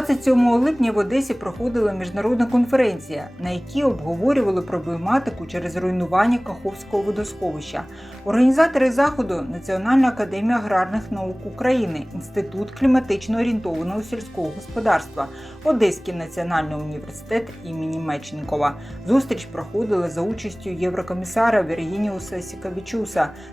27 липня в Одесі проходила міжнародна конференція, на якій обговорювали проблематику через руйнування Каховського водосховища. Організатори заходу Національна академія аграрних наук України, Інститут кліматично орієнтованого сільського господарства, Одеський національний університет імені Мечникова. Зустріч проходила за участю єврокомісара Віргініуса Сікавічуса,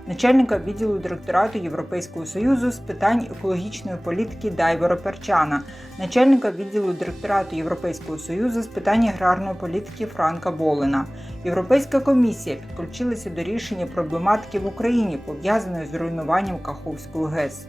начальника відділу директорату Європейського союзу з питань екологічної політики Дайвера Перчана, начальника відділу директорату Європейського союзу з питань аграрної політики Франка Болена. Європейська комісія підключилася до рішення проблематики в Україні, пов'язаної з руйнуванням Каховської ГЕС.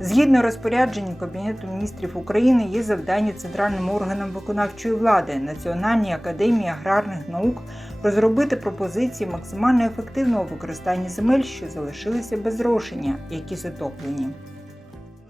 Згідно розпорядженням Кабінету міністрів України є завдання центральним органам виконавчої влади Національній академії аграрних наук розробити пропозиції максимально ефективного використання земель, що залишилися без зрошення, які затоплені.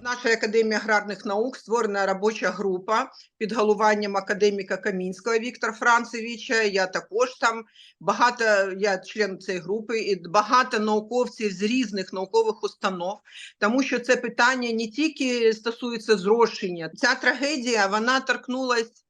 В нашій академії аграрних наук створена робоча група під головуванням академіка Камінського Віктора Францевича. Я також там багато, я член цієї групи, і багато науковців з різних наукових установ, тому що це питання не тільки стосується зрошення. Ця трагедія вона торкнулась.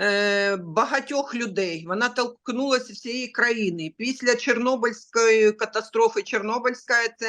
е, Багатьох людей вона торкнулася всієї країни після Чорнобильської катастрофи. Чорнобильська це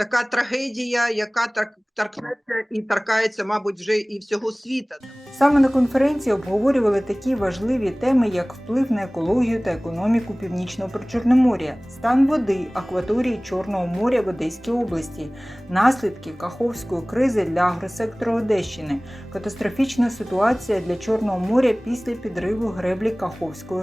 така трагедія, яка тор- торкнеться і торкається, мабуть, вже і всього світу. Саме на конференції обговорювали такі важливі теми, як вплив на екологію та економіку північного причорномор'я, стан води, акваторії Чорного моря в Одеській області, наслідки Каховської кризи для агросектору Одещини, катастрофічна ситуація для Чорного моря після підриву греблі Каховської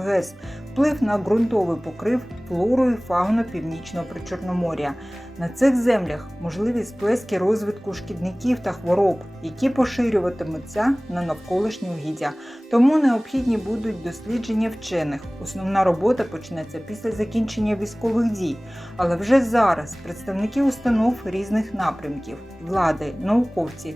ГЕС, вплив на ґрунтовий покрив флору і фауну північного причорноморя. На цих землях можливі сплески розвитку шкідників та хвороб, які поширюватимуться на навколишні угіддя. Тому необхідні будуть дослідження вчених. Основна робота почнеться після закінчення військових дій. Але вже зараз представники установ різних напрямків, влади, науковці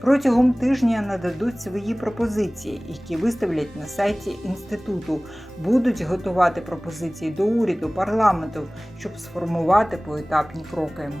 протягом тижня нададуть свої пропозиції, які виставлять на сайті інституту, будуть готувати пропозиції до уряду, парламенту, щоб сформувати поетапні кроки.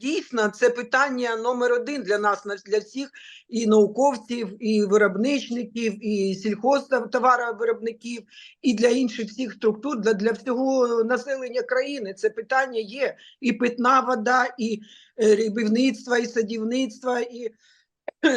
Дійсно, це питання номер один для нас, на- для всіх і науковців, і виробничників, і сільхозтоваровиробників, і для інших всіх структур, для, для всього населення країни. Це питання є і питна вода, і е, рибівництво, і садівництво, і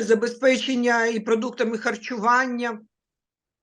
забезпечення і продуктами харчування.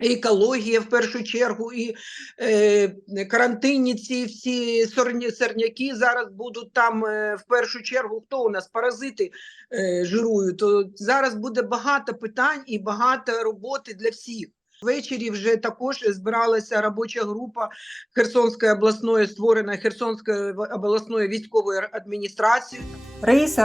Екологія в першу чергу, і е, карантинні ці всі сорні, сорняки зараз будуть там е, в першу чергу. Хто у нас паразити е, жирують? То зараз буде багато питань і багато роботи для всіх. Ввечері вже також збиралася робоча група Херсонської обласної створена Херсонською обласною військовою адміністрацією. Раїса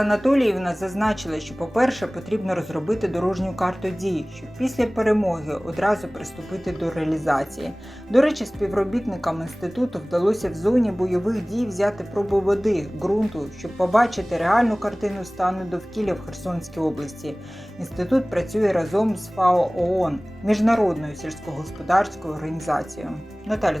Анатоліївна зазначила, що, по-перше, потрібно розробити дорожню карту дій, щоб після перемоги одразу приступити до реалізації. До речі, співробітникам інституту вдалося в зоні бойових дій взяти пробу води, ґрунту, щоб побачити реальну картину стану довкілля в Херсонській області. Інститут працює разом з ФАО ООН, міжнародною сільськогосподарською організацією. Наталя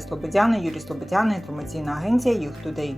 Слободяна, Юрій Слободяна, інформаційна агенція «Юг Тудей».